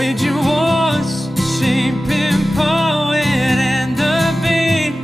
Wage your wars, shaping poet and the beat.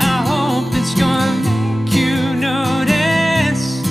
I hope it's gonna make you notice.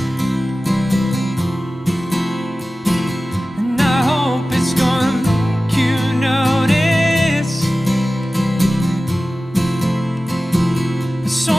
And I hope it's gonna make you notice. So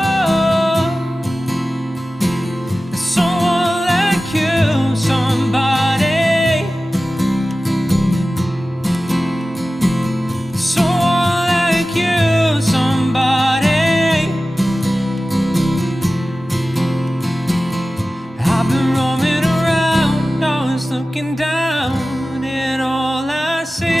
roaming around, always looking down, and all I see.